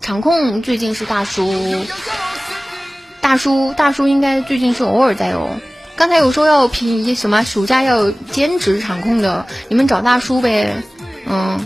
场控最近是大叔，大叔大叔应该最近是偶尔在哦。刚才有说要评什么暑假要兼职场控的，你们找大叔呗。嗯，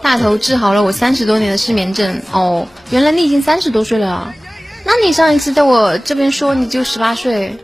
大头治好了我三十多年的失眠症哦，原来你已经三十多岁了。那你上一次在我这边说你就十八岁，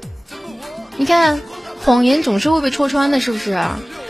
你看谎言总是会被戳穿的，是不是？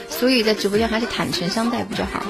所以在直播间还是坦诚相待比较好。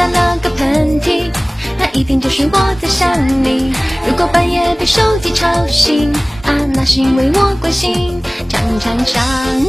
打了个喷嚏，那一定就是我在想你。如果半夜被手机吵醒，啊，那是因为我关心。常常想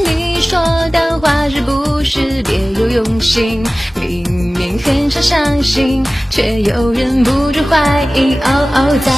你说的话是不是别有用心？明明很少相信，却又忍不住怀疑。哦哦，在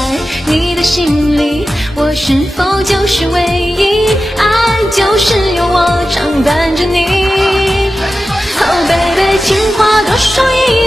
你的心里，我是否就是唯一？爱就是有我常伴着你。Oh baby，情话多说一，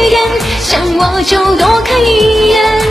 想我就多看一眼，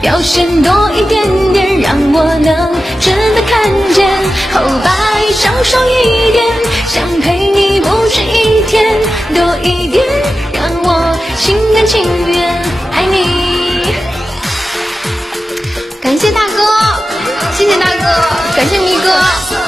表现多一点点，让我能真的看见。Oh 白少说一点，想陪你不止一天，多一点，让我心甘情愿爱你。感谢大哥，谢谢大哥，感谢迷哥，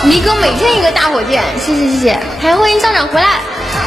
迷哥每天一个大火箭，谢谢谢谢，还欢迎校长回来，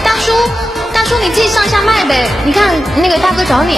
大叔。说，你自己上下麦呗。你看那个大哥找你。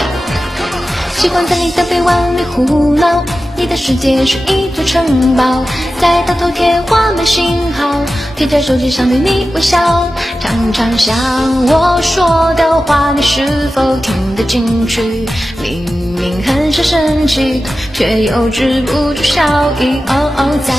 喜欢在你的臂弯里胡闹，你的世界是一座城堡，在大头贴画满信号，贴在手机上对你微笑。常常想我说的话，你是否听得进去？明明很想生气，却又止不住笑意。哦哦，在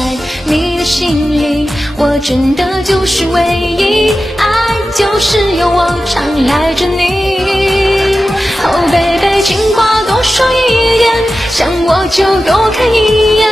你的心里，我真的就是唯一。爱就是有我常赖着你。Oh baby，情话多说一点，想我就多看一眼，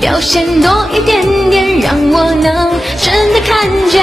表现多一点点，让我能真的看见。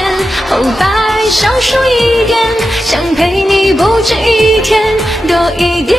Oh 白少说一点，想陪你不止一天，多一点，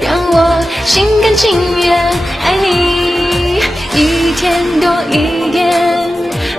让我心甘情愿爱你。一天多一点，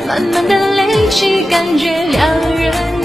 慢慢的累积，感觉两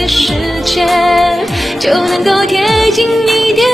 人的世界就能够贴近一点。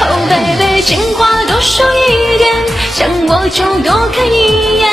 Oh baby，情话多说一点，想我就多看一眼，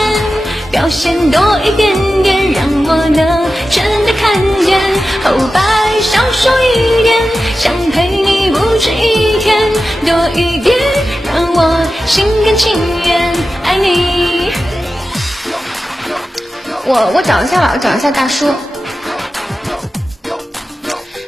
表现多一点点，让我能真的看见。Oh 白少说一点，想陪你不止一天，多一点，让我心甘情愿爱你。我我找一下吧，我找一下大叔。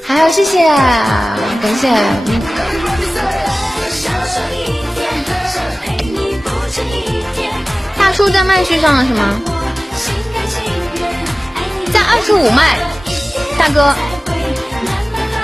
还有谢谢，感谢。大叔在麦序上了是吗？在二十五麦，大哥。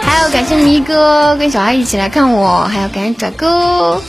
还有感谢迷哥跟小爱一起来看我，还有感谢拽哥。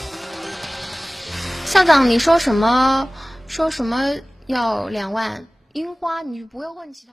校长，你说什么？说什么要两万？樱花，你不要问其他。